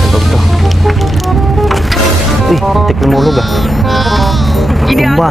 Sa loob to. Uy, tik lumulog ah. Bomba.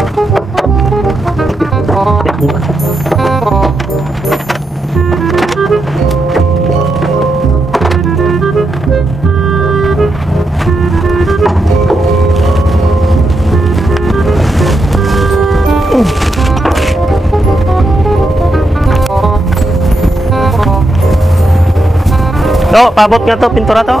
To, pabot nga to, pintura to.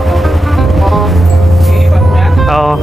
Oo.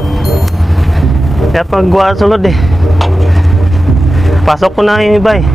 Kaya paggawa sulod eh. Pasok ko na yung iba eh.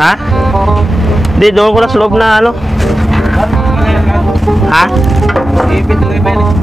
Ha? Di, doon ko na sa loob na ano. Ha? Ipintuloy pa yun eh.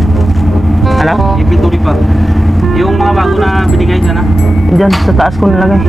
Ano? Ipintuloy pa. Yung mga bago na binigay sana. Diyan, sa taas ko nilagay.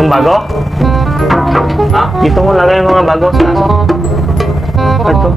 Yung bago? Ha? Dito mo lagay yung mga bago sa taas. Ito.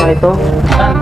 Ah, ito. Saan?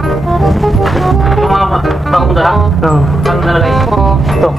Yung mga ba- bagong dala? Oh, Saan nalagay? ito.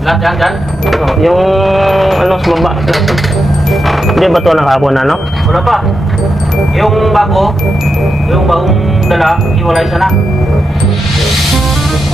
Lahat yan dyan? Oh, yung ano sa baba. Hindi ba ito nakapon ano? Wala pa. Yung bago, yung bagong dala, iwalay sana.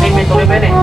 Ipintuloy pa yun eh.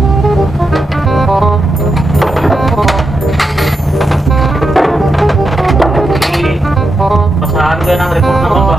Basahan ko yan ang report naman ba?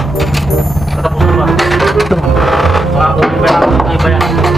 Katapos na ba? Baka kung ang iba yan.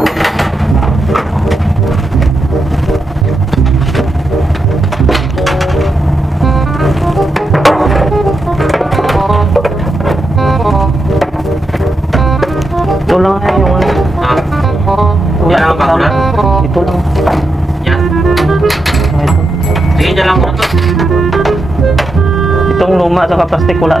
Saka plastic wala.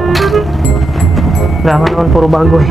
Naman puro bago eh.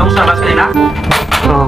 Yung sa gas kanina. Oo.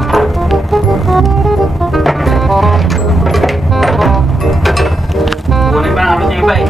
Kunin pa namin yung iba eh.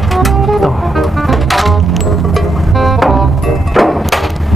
Ito.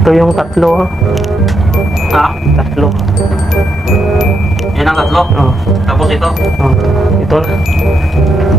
Ito yung tatlo. ah. Ha? Tatlo. Yan ang tatlo. Oo. Tapos ito. Oh, ito na.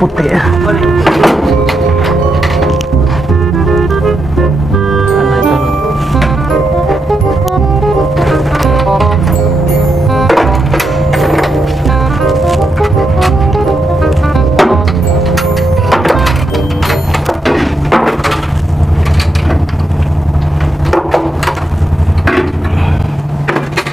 Ito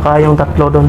Saka yung tatlo doon.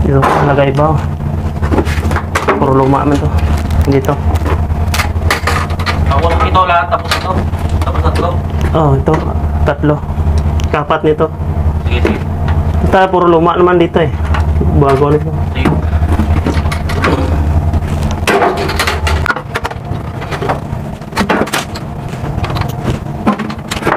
Dito nalagay ba? Puro luma man to. Dito. Tapos ito lahat. Tapos ito. Tapos tatlo. Oh, ito. Tatlo. Kapat nito. Sige, sige. Ito, puro luma naman dito eh. Bago nito. Sige.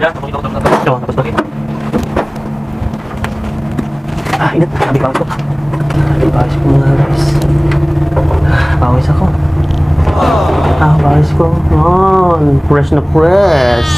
Yan, tapos ito. Tapos ito. Ito, tapos to. Ah, init. Sabi ko ako. Sabi bawis ko mga guys. Ah, Bawis ako. Ah, bawis ko. Yan. Fresh na fresh.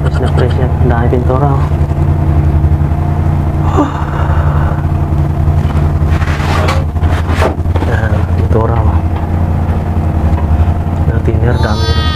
Fresh na fresh yan. Ang dami pintura. oh. Yan, pintura. oh. Yung thinner, dami rin.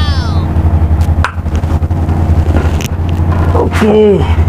Okay.